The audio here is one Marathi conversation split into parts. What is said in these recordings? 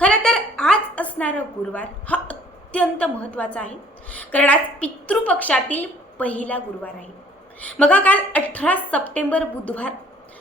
खरं तर आज असणारा गुरुवार हा अत्यंत महत्त्वाचा आहे. कारण आज पितृपक्षातील पहिला गुरुवार आहे. बघा काल अठरा सप्टेंबर बुधवार.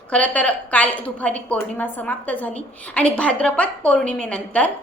खरं तर काल दुपारी पौर्णिमा समाप्त झाली आणि भाद्रपद पौर्णिमेनंतर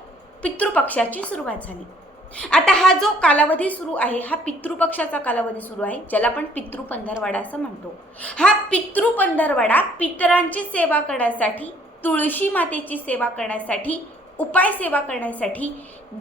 पितृपक्षाची सुरुवात झाली. आता हा जो कालावधी सुरू आहे हा पितृपक्षाचा कालावधी सुरू आहे ज्याला आपण पितृपंधरवाडा असं म्हणतो. हा पितृपंधरवाडा पितरांची सेवा करण्यासाठी तुळशी मातेची सेवा करण्यासाठी उपाय सेवा करण्यासाठी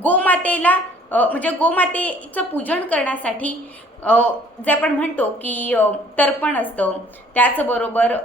गोमातेला म्हणजे गोमातेचं पूजन करण्यासाठी जे आपण म्हणतो की तर्पण असतं त्याचबरोबर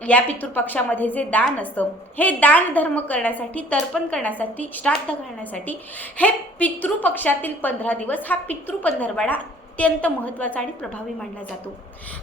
या पितृपक्षामध्ये जे दान असतं हे दान धर्म करण्यासाठी तर्पण करण्यासाठी श्राद्ध करण्यासाठी हे पितृपक्षातील पंधरा दिवस हा पितृपंधरवाडा अत्यंत महत्त्वाचा आणि प्रभावी मानला जातो.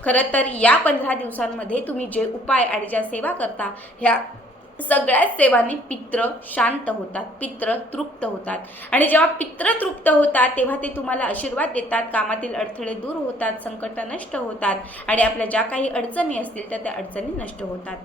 खरं तर या पंधरा दिवसांमध्ये तुम्ही जे उपाय आणि ज्या सेवा करता ह्या सगळ्याच सेवांनी पित्र शांत होतात पित्र तृप्त होतात. आणि जेव्हा पित्र तृप्त होतात तेव्हा ते तुम्हाला आशीर्वाद देतात कामातील अडथळे दूर होतात संकट नष्ट होतात आणि आपल्या ज्या काही अडचणी असतील तर त्या अडचणी नष्ट होतात.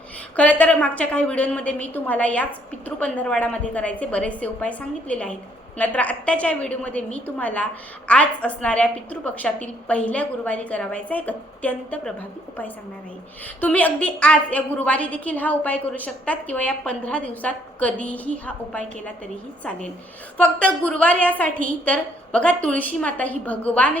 खरं तर मागच्या काही व्हिडिओमध्ये मी तुम्हाला याच पितृपंधरवाडामध्ये करायचे बरेचसे उपाय सांगितलेले आहेत. नंतर आत्ताच्या व्हिडिओमध्ये मी तुम्हाला आज असणाऱ्या पितृपक्षातील पहिल्या गुरुवारी करावायचा एक अत्यंत प्रभावी उपाय सांगणार आहे. तुम्ही अगदी आज या गुरुवारी देखील हा उपाय करू शकतात किंवा या पंधरा दिवसात कधीही हा उपाय केला तरीही चालेल. फक्त गुरुवार यासाठी तर बघा तुळशी माता ही भगवान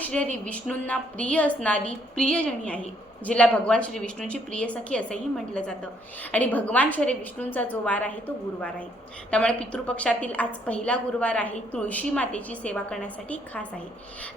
श्री विष्णूंना प्रिय असणारी प्रियजनी आहे. जिला भगवान श्री विष्णूंची प्रिय सखी असंही म्हटलं जातं. आणि भगवान श्री विष्णूंचा जो वार आहे तो गुरुवार आहे. त्यामुळे पितृपक्षातील आज पहिला गुरुवार आहे तुळशी मातेची सेवा करण्यासाठी खास आहे.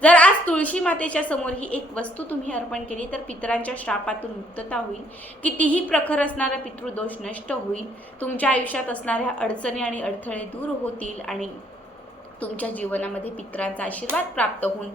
जर आज तुळशी मातेच्या समोर ही एक वस्तू तुम्ही अर्पण केली तर पितरांच्या श्रापातून मुक्तता होईल. कितीही प्रखर असणारा पितृदोष नष्ट होईल. तुमच्या आयुष्यात असणाऱ्या अडचणी आणि अडथळे दूर होतील आणि तुमच्या जीवनामध्ये पितरांचा आशीर्वाद प्राप्त होऊन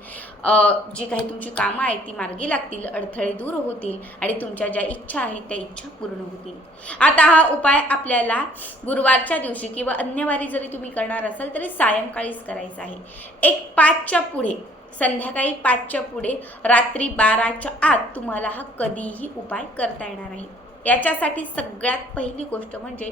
जी काही तुमची कामं आहेत ती मार्गी लागतील अडथळे दूर होतील आणि तुमच्या ज्या इच्छा आहेत त्या इच्छा पूर्ण होतील. आता हा उपाय आपल्याला गुरुवारच्या दिवशी किंवा अन्यवारी जरी तुम्ही करणार असाल तरी सायंकाळीच करायचा आहे. एक पाचच्या पुढे संध्याकाळी पाचच्या पुढे रात्री बाराच्या आत तुम्हाला हा कधीही उपाय करता येणार आहे याच्यासाठी सगळ्यात पहिली गोष्ट म्हणजे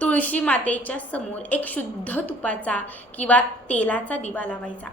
तुळशी मातेच्या समोर एक शुद्ध तुपाचा किंवा तेलाचा दिवा लावायचा.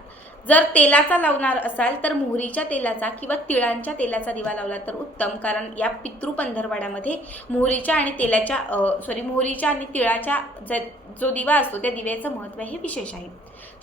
जर तेलाचा लावणार असाल तर मोहरीच्या तेलाचा किंवा तिळांच्या तेलाचा दिवा लावला तर उत्तम कारण या पितृपंधरवाड्यामध्ये मोहरीच्या आणि तेलाच्या सॉरी मोहरीच्या आणि तिळाच्या ज जो दिवा असतो त्या दिव्याचं महत्त्व हे विशेष आहे.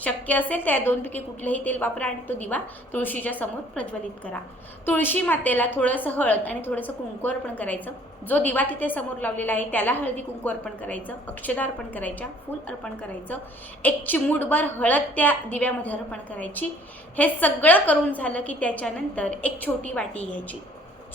शक्य असेल त्या दोनपैकी कुठलंही तेल वापरा आणि तो दिवा तुळशीच्या समोर प्रज्वलित करा. तुळशी मातेला थोडंसं हळद आणि थोडंसं कुंकू अर्पण करायचं. जो दिवा तिथे समोर लावलेला आहे त्याला हळदी कुंकू अर्पण करायचं. अक्षदा अर्पण करायच्या फूल अर्पण करायचं. एक चिमूटभर हळद त्या दिव्यामध्ये अर्पण करायची. हे सगळं करून झालं की त्याच्यानंतर एक छोटी वाटी घ्यायची.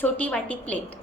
छोटी वाटी प्लेट.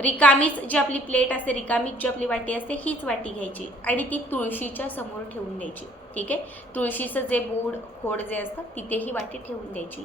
रिकामीच जी आपली प्लेट असते रिकामीच जी आपली वाटी असते हीच वाटी घ्यायची आणि ती तुळशीच्या समोर ठेवून द्यायची. ठीक आहे? तुळशीचं जे बूड खोड जे असतं तिथे ही वाटी ठेवून द्यायची.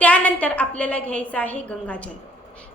त्यानंतर आपल्याला घ्यायचं आहे गंगाजल.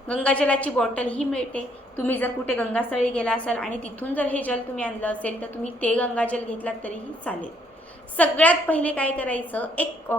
गंगाजलाची बॉटल ही मिळते. तुम्ही जर कुठे गंगास्थळी गेला असाल आणि तिथून जर हे जल तुम्ही आणलं असेल तर तुम्ही ते गंगाजल घेतलात तरीही चालेल. सगळ्यात पहिले काय करायचं? एक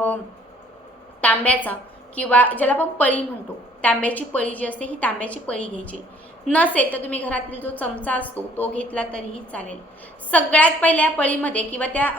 तांब्याचा किंवा ज्याला आपण पळी म्हणतो तांब्याची पळी जी असते ही तांब्याची पळी घ्यायची. नसेल तर तुम्ही घरातील जो चमचा असतो तो घेतला तरीही चालेल. सगळ्यात पहिल्या पळीमध्ये किंवा त्या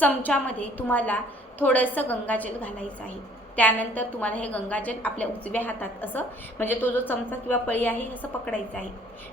चमच्यामध्ये तुम्हाला थोडंसं गंगाजल घालायचं आहे. त्यानंतर तुम्हाला हे गंगाजल आपल्या उजव्या हातात असं म्हणजे तो जो चमचा किंवा पळी आहे असं पकडायचं आहे.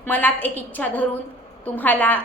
मनात एक इच्छा धरून तुम्हाला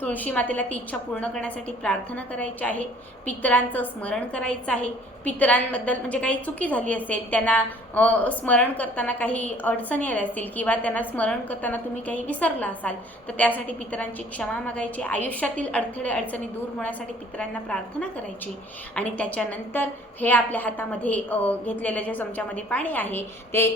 तुळशी मातेला ती इच्छा पूर्ण करण्यासाठी प्रार्थना करायची आहे. पितरांचं स्मरण करायचं आहे. पितरांबद्दल म्हणजे काही चुकी झाली असेल त्यांना स्मरण करताना काही अडचणी आल्या असतील किंवा त्यांना स्मरण करताना तुम्ही काही विसरला असाल तर त्यासाठी पितरांची क्षमा मागायची आयुष्यातील अडथळे अडचणी दूर होण्यासाठी पितरांना प्रार्थना करायची. आणि त्याच्यानंतर हे आपल्या हातामध्ये घेतलेल्या घेतलेलं ज्या चमच्यामध्ये पाणी आहे ते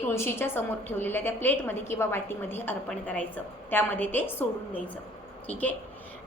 तुळशीच्या समोर ठेवलेल्या त्या प्लेटमध्ये किंवा वाटीमध्ये अर्पण करायचं. त्यामध्ये ते सोडून द्यायचं. ठीक आहे?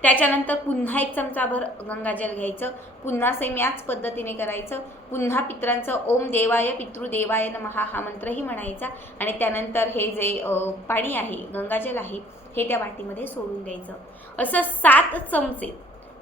त्याच्यानंतर पुन्हा एक चमचाभर गंगाजल घ्यायचं. पुन्हा सेम याच पद्धतीने करायचं. पुन्हा पित्रांचं ओम देवाय पितृदेवाय नमहा हा मंत्रही म्हणायचा. आणि त्यानंतर हे जे पाणी आहे गंगाजल आहे हे त्या वाटीमध्ये सोडून द्यायचं. असं सात चमचे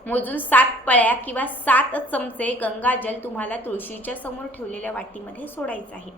मोजून सात पळ्या किंवा सात चमचे गंगाजल तुम्हाला तुळशीच्या समोर ठेवलेल्या वाटीमध्ये सोडायचं आहे.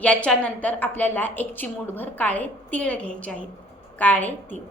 याच्यानंतर आपल्याला एक चिमूटभर काळे तीळ घ्यायचे आहेत. काळे तीळ.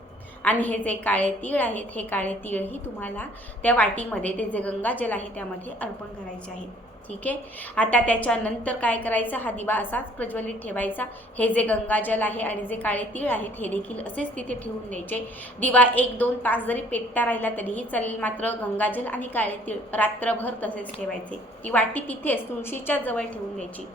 आणि हे जे काळे तीळ आहेत हे काळे तीळही तुम्हाला त्या वाटीमध्ये ते जे गंगाजल आहे त्यामध्ये अर्पण करायचे आहेत. ठीक आहे. आता त्याच्यानंतर काय करायचं? हा दिवा असाच प्रज्वलित ठेवायचा. हे जे गंगाजल आहे आणि जे काळे तीळ आहेत हे देखील असेच तिथे ठेवून द्यायचे. दिवा एक दोन तास जरी पेटता राहिला तरीही चालेल मात्र गंगाजल आणि काळे तीळ रात्रभर तसेच ठेवायचे. ती वाटी तिथेच तुळशीच्या जवळ ठेवून द्यायची.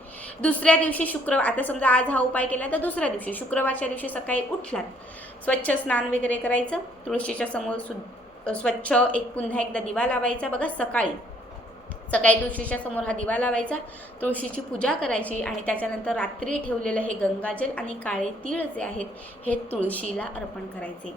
दुसऱ्या दिवशी शुक्रवार आता समजा आज हा उपाय केला तर दुसऱ्या दिवशी शुक्रवारच्या दिवशी सकाळी उठलात. स्वच्छ स्नान वगैरे करायचं. तुळशीच्या समोर सु स्वच्छ एक पुन्हा एकदा दिवा लावायचा. बघा सकाळी सकाळी तुळशीच्या समोर हा दिवा लावायचा. तुळशीची पूजा करायची आणि त्याच्यानंतर रात्री ठेवलेलं हे गंगाजल आणि काळे तीळ जे आहेत हे तुळशीला अर्पण करायचे.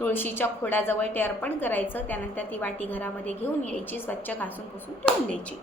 तुळशीच्या खोडाजवळ ते अर्पण करायचं. त्यानंतर ती वाटी घरामध्ये घेऊन यायची स्वच्छ घासून पुसून ठेवून द्यायची.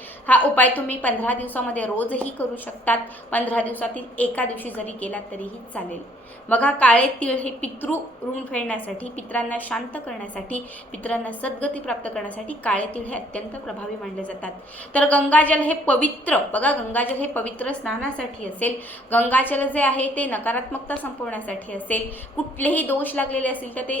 हा उपाय तुम्ही पंधरा दिवसामध्ये रोजही करू शकतात. पंधरा दिवसातील एका दिवशी जरी केला तरीही चालेल. बघा काळे तीळ हे पितृ ऋण फेडण्यासाठी पित्रांना शांत करण्यासाठी पित्रांना सद्गती प्राप्त करण्यासाठी काळे तीळ हे अत्यंत प्रभावी मानले जातात. तर गंगाजल हे पवित्र बघा गंगाजल हे पवित्र स्नानासाठी असेल. गंगाजल जे आहे ते नकारात्मकता संपवण्यासाठी असेल. कुठलेही दोष लागलेले असतील तर ते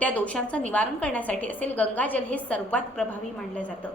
त्या दोषांचं निवारण करण्यासाठी असेल गंगाजल हे सर्वात प्रभावी मानलं जातं.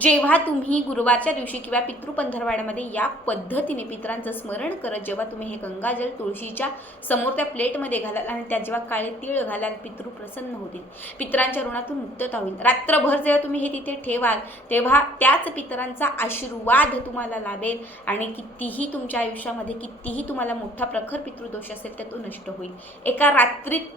जेव्हा तुम्ही गुरुवारच्या दिवशी किंवा पितृपंधरवाड्यामध्ये या पद्धतीने पित्रांचं स्मरण करत जेव्हा तुम्ही हे गंगाजल तुळशीच्या समोर त्या प्लेटमध्ये घालाल आणि त्या जेव्हा काळे तीळ घालाल पितृ प्रसन्न होतील. पित्रांच्या ऋणातून मुक्तता होईल. रात्रभर जेव्हा तुम्ही हे तिथे ठेवाल तेव्हा त्याच पितरांचा आशीर्वाद तुम्हाला लाभेल आणि कितीही तुमच्या आयुष्यामध्ये कितीही तुम्हाला मोठा प्रखर पितृदोष असेल तर तो नष्ट होईल. एका रात्रीत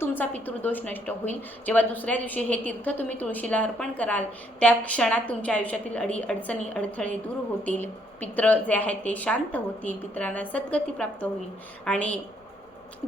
तुमचा पितृदोष नष्ट होईल होईल. जेव्हा दुसऱ्या दिवशी हे तीर्थ तुम्ही तुळशीला अर्पण कराल त्या क्षणात तुमच्या आयुष्यातील अडी अडचणी अडथळे दूर होतील. पित्र जे आहेत ते शांत होतील पित्रांना सद्गती प्राप्त होईल. आणि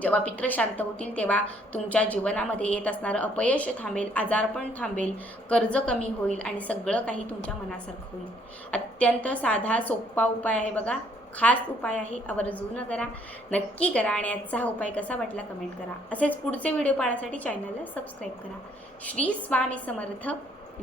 जेव्हा पित्र शांत होतील तेव्हा तुमच्या जीवनामध्ये येत असणारं अपयश थांबेल आजारपण थांबेल कर्ज कमी होईल आणि सगळं काही तुमच्या मनासारखं होईल. अत्यंत साधा सोपा उपाय आहे बघा. खास उपाय आहे आवर्जून करा नक्की करा आणि आजचा हा उपाय कसा वाटला कमेंट करा. असेच पुढचे व्हिडिओ पाहण्यासाठी चॅनलला सबस्क्राईब करा. श्री स्वामी समर्थ.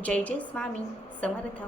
जय जय स्वामी समर्थ.